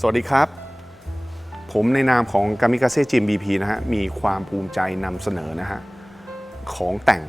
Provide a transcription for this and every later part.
สวัสดีครับ ผมในนามของกามิกาเซ่จิมบีพีนะฮะ มีความภูมิใจนำเสนอนะฮะ ของแต่ง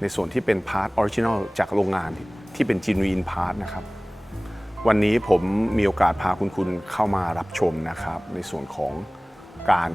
ในส่วนที่เป็นพาร์ทออริจินอลจากโรงงานที่เป็นจินวีนพาร์ทนะครับ วันนี้ผมมีโอกาสพาคุณคุณเข้ามารับชมนะครับ ในส่วนของการ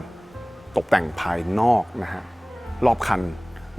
ตกแต่งภายนอกนะฮะ รอบคัน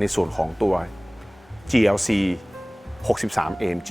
ในส่วนของตัว GLC 63 AMG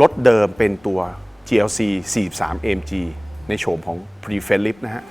รถเดิมเป็นตัว GLC 43 AMG ในโฉมของ Pre f a l i p นะฮะ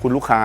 คุณลูกค้า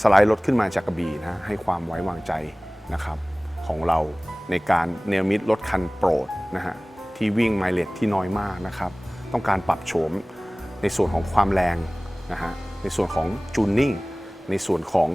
สไลด์รถขึ้นมาจากกระบี่นะฮะให้ความไว้วางใจนะครับของเราในการเนรมิตรถคันโปรดนะฮะที่วิ่งไมล์เลจที่น้อยมากนะครับ ต้องการปรับโฉมในส่วนของความแรงนะฮะในส่วนของจูนนิ่งในส่วนของ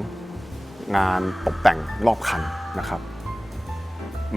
งานตกแต่งรอบคันนะครับ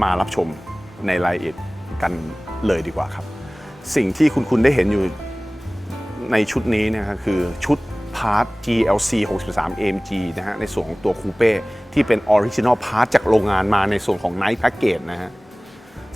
มารับชมในรายละเอียดกันเลยดีกว่าครับ สิ่งที่คุณคุณได้เห็นอยู่ ในชุดนี้นยครับคือชุดพาร์ท GLC 63 AMG นะฮะในส่วนของตัวคูเป้ที่เป็นออริจินอลพาร์ทจากโรงงานมาในส่วนของ Night Package นะฮะ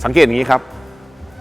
สังเกตอย่างนี้ครับ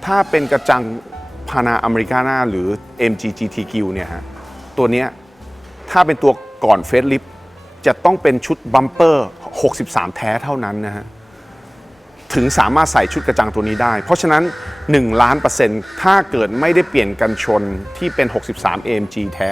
ถ้าเป็นกระจังพานาอเมริกานาหรือ MG GTQ เนี่ยฮะตัวเนี้ยถ้าเป็นตัวก่อนเฟสลิฟจะต้องเป็นชุดบัมเปอร์ 63 แท้เท่านั้นนะฮะ ถึงสามารถใส่ชุดกระจังตัวนี้ได้ เพราะฉะนั้น 1 ล้านเปอร์เซ็นต์ถ้าเกิดไม่ได้เปลี่ยนกันชนที่เป็น 63 AMG แท้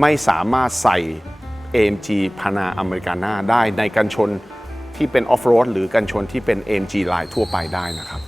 ไม่สามารถใส่ AMG พานาอเมริกาน่าได้ในกันชนที่เป็นออฟโรดหรือกันชนที่เป็น AMG ลายทั่วไปได้นะครับ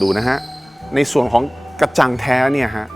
ดูนะฮะ ในส่วนของกระจังแท้เนี่ยฮะ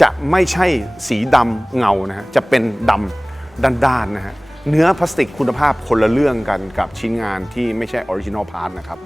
จะไม่ใช่สีดำเงานะฮะ จะเป็นดำด้านๆนะฮะ เนื้อพลาสติกคุณภาพคนละเรื่องกันกับชิ้นงานที่ไม่ใช่ออริจินอลพาร์ทนะครับ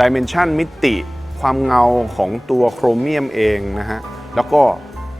ดิเมนชันมิติความเงาของตัวโครเมียมเองนะฮะ แล้วก็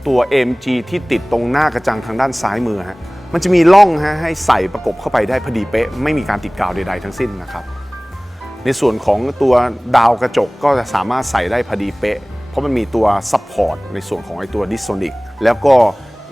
ตัว MG ที่ติดตรงหน้ากระจังทางด้านซ้ายมือฮะ มันจะมีร่องฮะให้ใส่ประกบเข้าไปได้พอดีเป๊ะ ไม่มีการติดกาวใดๆทั้งสิ้นนะครับ ในส่วนของตัวดาวกระจกก็จะสามารถใส่ได้พอดีเป๊ะ เพราะมันมีตัวซัพพอร์ตในส่วนของไอตัวดิสโซนิกแล้วก็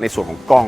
ในส่วนของกล้อง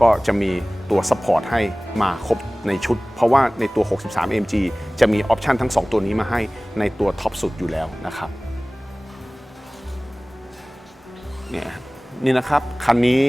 ก็จะมีตัวซัพพอร์ตให้มาครบในชุด เพราะว่าในตัว 63 MG จะมีออปชันทั้ง 2 ตัวนี้มาให้ในตัวท็อปสุดอยู่แล้วนะครับเนี่ยนี่นะครับ คันนี้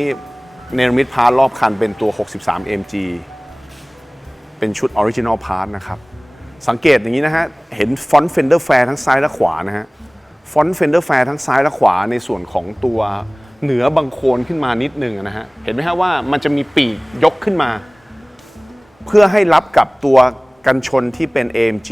เนรมิตพาร์ทรอบคันเป็นตัว 63 MG เป็นชุดออริจินอลพาร์ทนะครับ สังเกตอย่างนี้นะฮะ เห็นฟอนต์เฟนเดอร์แฟร์ทั้งซ้ายและขวานะฮะฟอนต์เฟนเดอร์แฟร์ทั้งซ้ายและขวาในส่วนของตัว เหนือบังโคลนขึ้นมานิดนึงนะฮะเห็นไหมฮะว่ามันจะมีปีกยกขึ้นมา เพื่อให้รับกับตัวกันชนที่เป็น AMG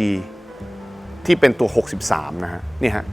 ที่เป็นตัว 63 นะฮะนี่ฮะ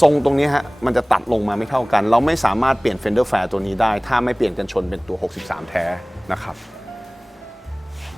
ทรงตรงนี้ฮะมันจะตัดลงมาไม่เท่ากัน เราไม่สามารถเปลี่ยนเฟนเดอร์แฟร์ตัวนี้ได้ ถ้าไม่เปลี่ยนกันชนเป็นตัว 63 แท้นะครับ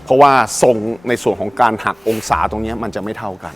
เพราะว่าทรงในส่วนของการหักองศาตรงนี้มันจะไม่เท่ากัน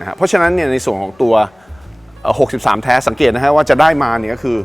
นะฮะเพราะฉะนั้นเนี่ยในส่วนของตัว 63 แท้สังเกตนะฮะว่าจะได้มาเนี่ยก็คือ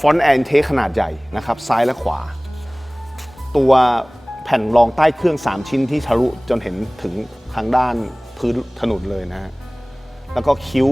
ฟอนต์แอนเทขนาดใหญ่นะครับ ซ้ายและขวา ตัวแผ่นรองใต้เครื่อง 3 ชิ้นที่ทะลุจนเห็นถึงทางด้านพื้นถนนเลยนะฮะแล้วก็คิ้ว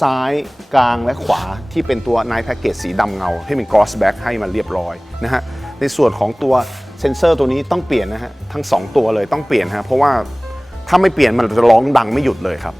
ซ้ายกลางและขวาที่เป็นตัว Night Package สีดำเงา ให้เป็น Gloss Back ให้มันเรียบร้อยนะฮะในส่วนของตัวเซนเซอร์ตัวนี้ต้องเปลี่ยนนะฮะทั้ง 2 ตัวเลยต้องเปลี่ยนฮะเพราะว่าถ้าไม่เปลี่ยนมันจะร้องดังไม่หยุดเลยครับ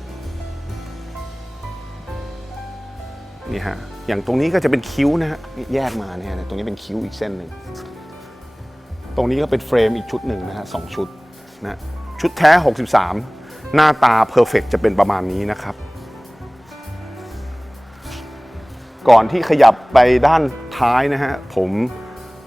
นี่ฮะอย่างตรงนี้ก็จะเป็นคิ้วนะฮะแยกมาเนี่ยนะตรงนี้เป็นคิ้วอีกเส้นหนึ่งตรงนี้ก็เป็นเฟรมอีกชุดหนึ่งนะฮะสองชุดนะชุดแท้ 63 หน้าตาเพอร์เฟกจะเป็นประมาณนี้นะครับ ก่อนที่ขยับไปด้านท้ายนะฮะผม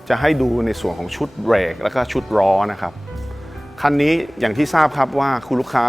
จะให้ดูในส่วนของชุดเบรกแล้วก็ชุดล้อนะครับคันนี้อย่างที่ทราบครับว่าคุณลูกค้า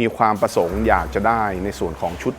มีความประสงค์อยากจะได้ในส่วนของชุด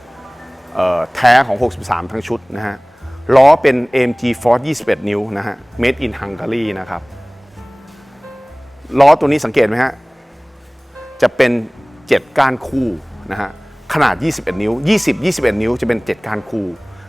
แท้ของ 63 ทั้งชุดนะฮะล้อเป็น AMG Force 21 นิ้วนะฮะ Made in Hungary นะครับ ล้อตัวนี้สังเกตไหมฮะ จะเป็น 7 ก้านคู่นะฮะ ขนาด 21 นิ้ว 20 21 นิ้วจะเป็น 7 ก้านคู่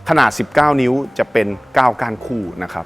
ขนาด 19 นิ้วจะเป็น 9 ก้านคู่นะครับ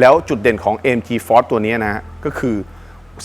แล้วจุดเด่นของ AMG Force ตัวนี้นะฮะ ก็คือ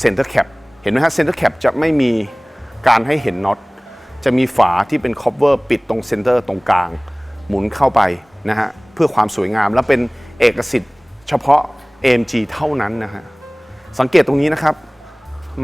Center Cap เห็นไหมฮะ Center Cap จะไม่มีการให้เห็นน็อต จะมีฝาที่เป็น cover ปิดตรงเซนเตอร์ตรงกลาง หมุนเข้าไปนะฮะเพื่อความสวยงามและเป็นเอกสิทธิ์เฉพาะ AMG เท่านั้นนะฮะสังเกตตรงนี้นะครับ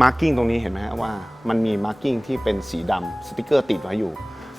มาร์กิ้งตรงนี้เห็นไหมฮะว่ามันมีมาร์กิ้งที่เป็นสีดำสติกเกอร์ติดไว้อยู่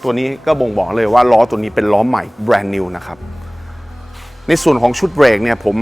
ตัวนี้ก็บ่งบอกเลยว่าล้อตัวนี้เป็นล้อใหม่แบรนด์นิวนะครับในส่วนของชุดเบรกเนี่ยผม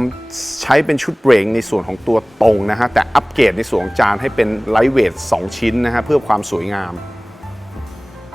ใช้เป็นชุดเบรกในส่วนของตัวตรงนะฮะแต่อัปเกรดในส่วนของจานให้เป็นไลท์เวท2ชิ้นนะฮะเพื่อความสวยงาม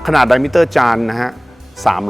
ขนาดไดมิเตอร์จานนะฮะ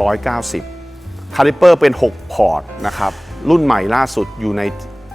390 คาลิเปอร์เป็น 6 พอร์ตนะครับ รุ่นใหม่ล่าสุดอยู่ใน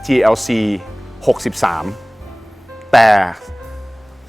GLC 63 แต่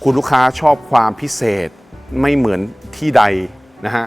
คุณลูกค้าชอบความพิเศษไม่เหมือนที่ใดนะฮะ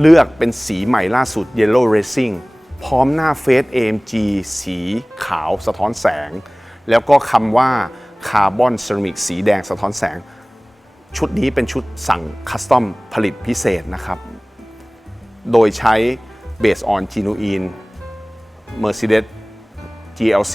เลือกเป็นสีใหม่ล่าสุด Yellow Racing พร้อมหน้าเฟส AMG สีขาวสะท้อนแสง แล้วก็คำว่าคาร์บอนเซรามิกสีแดงสะท้อนแสง ชุดนี้เป็นชุดสั่งคัสตอมผลิตพิเศษนะครับ โดยใช้เบสออนจีนูอิน Mercedes GLC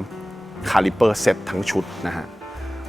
63คาลิเปอร์เซตทั้งชุดนะฮะ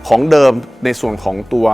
ของเดิมในส่วนของตัว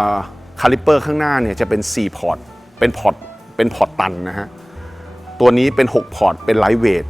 คาลิเปอร์ข้างหน้าเนี่ยจะเป็น 4 พอร์ต เป็นพอร์ต เป็นพอร์ตตันนะฮะ ตัวนี้เป็น 6 พอร์ต เป็นไลท์เวท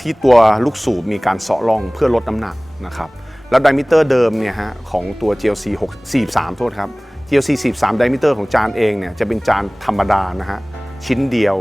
ที่ตัวลูกสูบมีการเสาะล่องเพื่อลดน้ำหนักนะครับ แล้วไดมิเตอร์เดิมเนี่ยฮะของตัว GLC 6 43 โทษครับ GLC 43ไดมิเตอร์ของจานเองเนี่ยจะเป็นจานธรรมดานะฮะ ชิ้นเดียว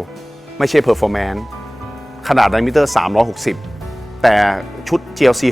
ไม่ใช่ performance ขนาดไดมิเตอร์360 แต่ชุด GLC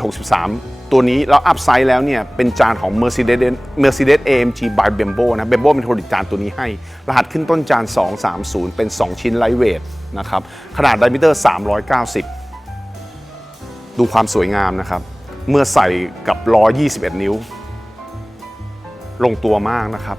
63 ตัวนี้เราอัพไซด์แล้วเนี่ยเป็นจานของ Mercedes Mercedes AMG by Bembo นะ Bembo เป็นผลิตจานตัวนี้ให้ รหัสขึ้นต้นจาน 230 เป็น 2 ชิ้นไลท์เวทนะครับ ขนาดไดมิเตอร์390 ดูความสวยงามนะครับ เมื่อใส่กับล้อ21 นิ้ว ลงตัวมากนะครับ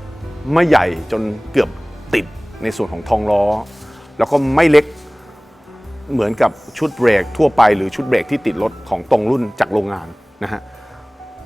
ไม่ใหญ่จนเกือบติดในส่วนของทองล้อ แล้วก็ไม่เล็กเหมือนกับชุดเบรกทั่วไปหรือชุดเบรกที่ติดรถของตรงรุ่นจากโรงงานนะฮะ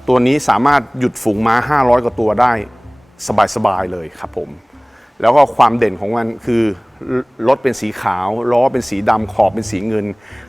ตัวนี้สามารถหยุดฝูงม้า 500 กว่าตัวได้สบายๆเลยครับผม แล้วก็ความเด่นของมันคือ รถเป็นสีขาว ล้อเป็นสีดำขอบเป็นสีเงิน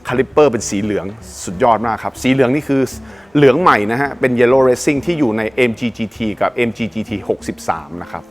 คาลิปเปอร์เป็นสีเหลืองสุดยอดมากครับ สีเหลืองนี่คือเหลืองใหม่นะฮะ เป็น Yellow Racing ที่อยู่ใน MGGT กับ MGGT 63 นะครับ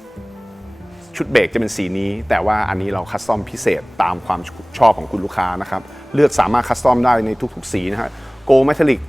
ชุดเบรกจะเป็นสีนี้ แต่ว่าอันนี้เราคัสตอมพิเศษตามความชอบของคุณลูกค้านะครับ เลือกสามารถคัสตอมได้ในทุกๆ สีนะฮะโกลเมทัลลิก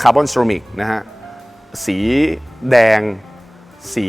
คาร์บอนเซรามิกนะฮะสีแดง สี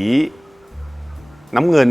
น้ำเงิน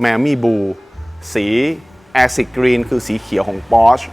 แมมี่บู สีแอซิดกรีนคือสีเขียวของ Porsche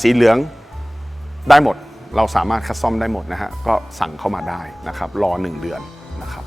สีเหลืองได้หมด เราสามารถคัสตอมได้หมดนะฮะ ก็สั่งเข้ามาได้นะครับ รอ 1 เดือนนะครับ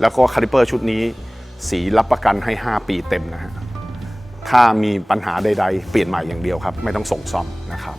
แล้วก็คาลิเปอร์ชุดนี้ สีรับประกันให้ 5 ปีเต็มนะฮะ ถ้ามีปัญหาใดๆ เปลี่ยนใหม่อย่างเดียวครับ ไม่ต้องส่งซ่อมนะครับ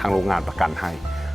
ทางโรงงานประกันให้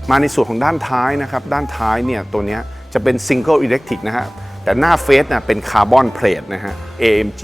มาในส่วนของด้านท้ายนะครับ ด้านท้ายเนี่ยตัวเนี้ยจะเป็นซิงเกิลอิเล็กทริกนะฮะ แต่หน้าเฟสน่ะเป็นคาร์บอนเพลทนะฮะ AMG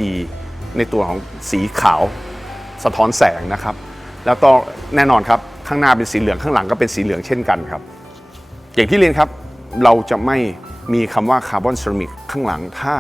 ในตัวของสีขาวสะท้อนแสงนะครับ แล้วก็แน่นอนครับ ข้างหน้าเป็นสีเหลืองข้างหลังก็เป็นสีเหลืองเช่นกันครับ อย่างที่เรียนครับเราจะไม่มีคำว่าคาร์บอนเซรามิกข้างหลังถ้า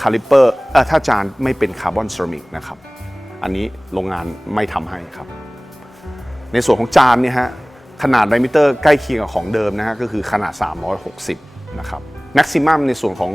คาลิเปอร์เออถ้าจานไม่เป็นคาร์บอนเซรามิกนะครับ อันนี้โรงงานไม่ทำให้ครับ ในส่วนของจานเนี่ยฮะขนาดไดมิเตอร์ใกล้เคียงกับของเดิมนะฮะก็คือขนาด 360 นะครับ แม็กซิมัมในส่วนของ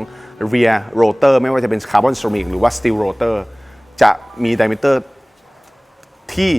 rear rotor ไม่ว่าจะเป็นคาร์บอนเซรามิกหรือว่า steel rotor จะมีไดมิเตอร์ที่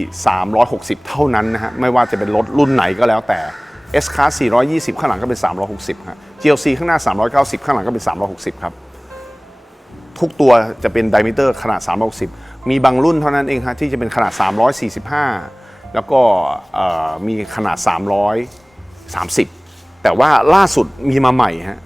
360 เท่านั้นนะฮะ ไม่ว่าจะเป็นรถรุ่นไหนก็แล้วแต่ S Class 420 ข้างหลังก็เป็น 360ฮะ GLC ข้างหน้า 390 ข้างหลังก็เป็น 360 ครับ ทุกตัวจะเป็นไดมิเตอร์ขนาด 360 มีบางรุ่นเท่านั้นเองฮะที่จะเป็นขนาด 345 แล้วก็มีขนาด 330 แต่ว่าล่าสุดมีมาใหม่ฮะ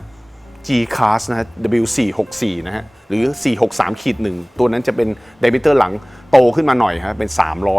G Class นะฮะ W464 นะฮะ หรือ 463ขีดหนึ่งตัวนั้นจะเป็นไดมิเตอร์หลังโตขึ้นมาหน่อยฮะ เป็น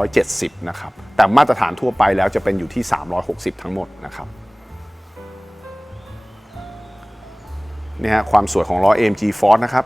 370 นะครับ แต่มาตรฐานทั่วไปแล้วจะเป็นอยู่ที่ 360 ทั้งหมดนะครับนี่ฮะความสวยของล้อ AMG Force นะครับ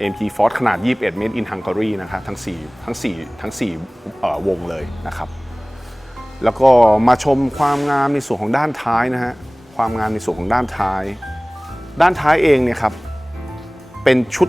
AMG Force ขนาด 21 Made in Hungary นะครับทั้ง 4 ทั้ง 4 ทั้ง4วงเลยนะครับ แล้วก็มาชมความงามในส่วนของด้านท้ายนะฮะ ความงามในส่วนของด้านท้าย ด้านท้ายเองเนี่ยครับ เป็นชุด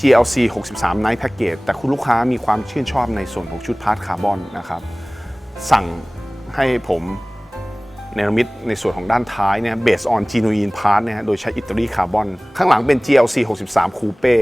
GLC 63 Night Package แต่คุณลูกค้ามีความชื่นชอบในส่วนของชุดพาร์ทคาร์บอนนะครับ สั่งให้ผมเนรมิตในส่วนของด้านท้ายเนี่ยเบสออนจีโนอินพาร์ทนี่ยฮะโดยใช้อิตาลีคาร์บอนข้างหลังเป็น GLC 63 Coupe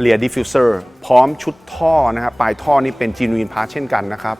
เรียดิฟฟิวเซอร์พร้อมชุดท่อนะฮะปลายท่อนี่เป็นจีนูอินพาร์ทเช่นกันนะครับ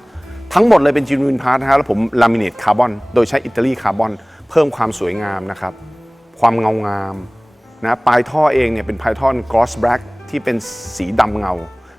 ทั้งหมดเลยเป็นจีนูอินพาร์ทนะฮะแล้วผมลามิเนตคาร์บอนโดยใช้อิตาลีคาร์บอนเพิ่มความสวยงามนะครับ ความเงางามนะปลายท่อเองเนี่ยเป็นปลายท่อน gloss black ที่เป็นสีดำเงา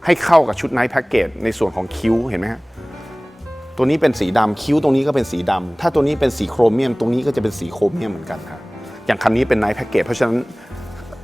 ให้เข้ากับชุดไนท์แพ็กเกจในส่วนของคิ้วเห็นไหมฮะตัวนี้เป็นสีดำคิ้วตรงนี้ก็เป็นสีดำถ้าตัวนี้เป็นสีโครเมียม ตรงนี้ก็จะเป็นสีโครเมียมเหมือนกันครับอย่างคันนี้เป็นไนท์แพ็กเกจเพราะฉะนั้น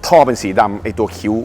ท่อเป็นสีดำไอตัวคิ้ว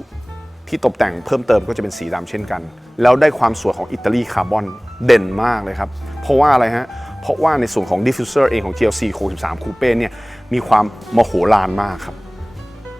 ที่ตกแต่งเพิ่มเติมก็จะเป็นสีดำเช่นกัน แล้วได้ความสวยของอิตาลีคาร์บอนเด่นมากเลยครับ เพราะว่าอะไรฮะ เพราะว่าในส่วนของดิฟฟิวเซอร์เองของ GLC 63 Coupe เนี่ยมีความมโหฬารมากครับ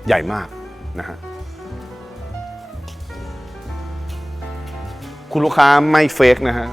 ใหญ่มากนะฮะคุณลูกค้าไม่เฟกนะฮะ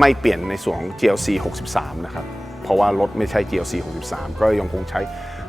ไม่เปลี่ยนในส่วนของ GLC 63 นะครับ เพราะว่ารถไม่ใช่ GLC 63 ก็ยังคงใช้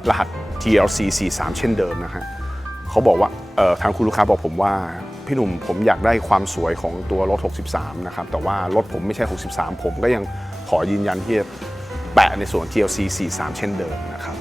รหัส GLC 43 เช่นเดิมนะฮะเขาบอกว่าเอ่อทางคุณลูกค้าบอกผมว่า พี่หนุ่มผมอยากได้ความสวยของตัวรถ 63 นะครับ แต่ว่ารถผมไม่ใช่ 63 ผมก็ยัง ขอยืนยันที่จะแปะในส่วน GLC 43 เช่นเดิมนะครับ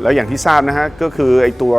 แล้วอย่างที่ทราบนะฮะก็คือไอตัว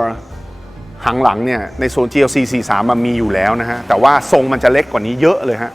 หางหลังเนี่ยในโซน GLC 43 มันมีอยู่แล้วนะฮะแต่ว่าทรงมันจะเล็กกว่านี้เยอะเลยฮะ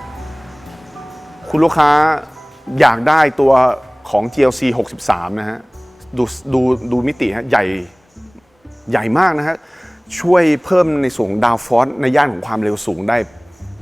คุณลูกค้าอยากได้ตัวของ GLC 63 นะฮะดูดูดูมิติฮะใหญ่ใหญ่มากนะฮะช่วยเพิ่มในส่วนดาวฟอสในย่านของความเร็วสูงได้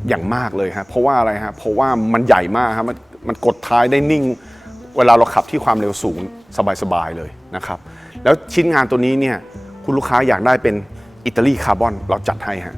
อย่างมากเลยฮะเพราะว่าอะไรฮะเพราะว่ามันใหญ่มากครับมันมันกดท้ายได้นิ่ง เวลาเราขับที่ความเร็วสูงสบายๆเลยนะครับ แล้วชิ้นงานตัวนี้เนี่ยคุณลูกค้าอยากได้เป็นอิตาลีคาร์บอนเราจัดให้ฮะ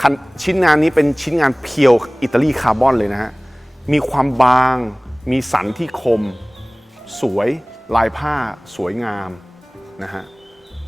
คันชิ้นงานนี้เป็นชิ้นงานเพียวอิตาลีคาร์บอนเลยนะฮะมีความบาง มีสันที่คม สวยลายผ้าสวยงามนะฮะ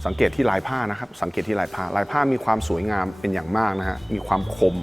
สังเกตที่ลายผ้านะครับ สังเกตที่ลายผ้าลายผ้ามีความสวยงามเป็นอย่างมากนะฮะมีความคม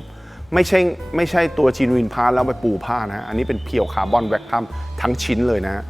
ไม่ใช่ไม่ใช่ตัวจีนวินพาแล้วไปปูผ้านะ อันนี้เป็นเพียวคาร์บอนแวคคัมทั้งชิ้นเลยนะ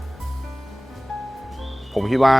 ผมคิดว่า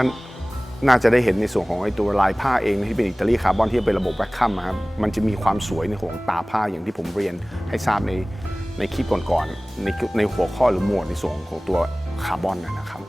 น่าจะได้เห็นในส่วนของไอ้ตัวลายผ้าเองที่เป็นอิตาลีคาร์บอนที่เป็นระบบแวคคัมอะครับมันจะมีความสวยในของตาผ้าอย่างที่ผมเรียนให้ทราบในในคลิปก่อนๆในในหัวข้อหรือหมวดในส่วนของตัวคาร์บอนนะครับ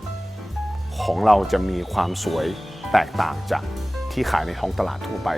ของเราจะมีความสวยแตกต่างจากที่ขายในท้องตลาดทั่วไป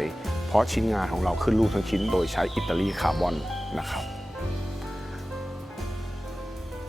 เพราะชิ้นงานของเราขึ้นรูปทั้งชิ้นโดยใช้อิตาลีคาร์บอน นะครับ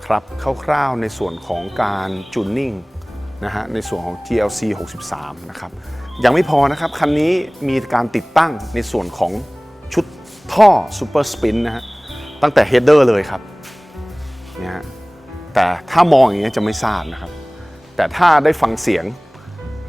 ครับคร่าวๆในส่วนของการจูนนิ่งนะฮะในส่วนของ GLC 63 นะครับ ยังไม่พอนะครับ คันนี้มีการติดตั้งในส่วนของชุดท่อ Super Spin นะฮะตั้งแต่ Header เลยครับเนี่ยฮะแต่ถ้ามองอย่างนี้ยจะไม่ทราบนะครับ แต่ถ้าได้ฟังเสียง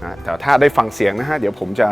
นะแต่ถ้าได้ฟังเสียงนะฮะเดี๋ยวผมจะ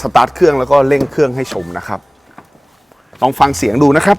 สตาร์ทเครื่องแล้วก็เร่งเครื่องให้ชมนะครับ ลองฟังเสียงดูนะครับ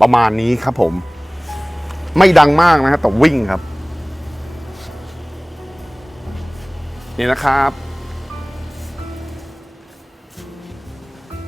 ประมาณนี้ครับผม ไม่ดังมากนะครับแต่วิ่งครับ นี่นะครับ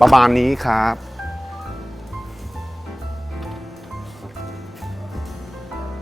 ประมาณนี้ครับ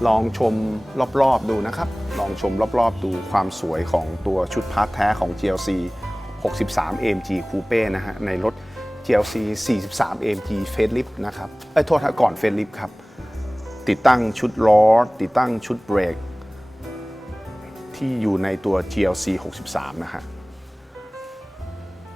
ลองชมรอบๆดูนะครับ ลองชมรอบๆดูความสวยของตัวชุดพาร์ทแท้ของ GLC 63 AMG Coupe นะฮะ ในรถ GLC 43 AMG Facelift นะครับเอ้โทษฮะก่อน Facelift ครับ ติดตั้งชุดล้อ ติดตั้งชุดเบรก ที่อยู่ในตัว GLC 63 นะฮะ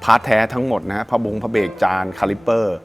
พาร์ทแท้ทั้งหมดนะพระบงพระเบรกจานคาลิปเปอร์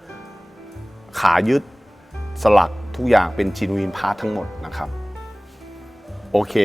ขายึดสลักทุกอย่างเป็นจีนวีนพาร์ททั้งหมดนะครับ โอเค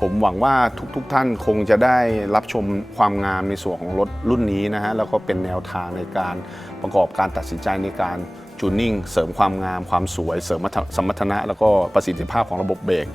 ผมหวังว่าทุกๆทท่านคงจะได้รับชมความงามในส่วนของรถรุ่นนี้นะฮะแล้วก็เป็นแนวทางในการประกอบการตัดสินใจในการจูนนิ่ง เสริมความงามความสวย เสริมสมรรถนะ แล้วก็ประสิทธิภาพของระบบเบรก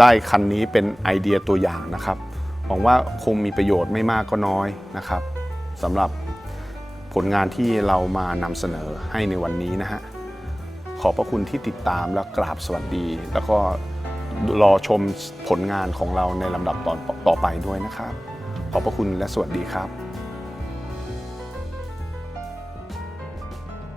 ได้คันนี้เป็นไอเดียตัวอย่างนะครับหวังว่าคงมีประโยชน์ไม่มากก็น้อยนะครับสำหรับผลงานที่เรามานำเสนอให้ในวันนี้นะฮะขอบพระคุณที่ติดตามและกราบสวัสดี แล้วก็ รอชมผลงานของเราในลำดับตอนต่อไปด้วยนะครับ ขอบพระคุณและสวัสดีครับ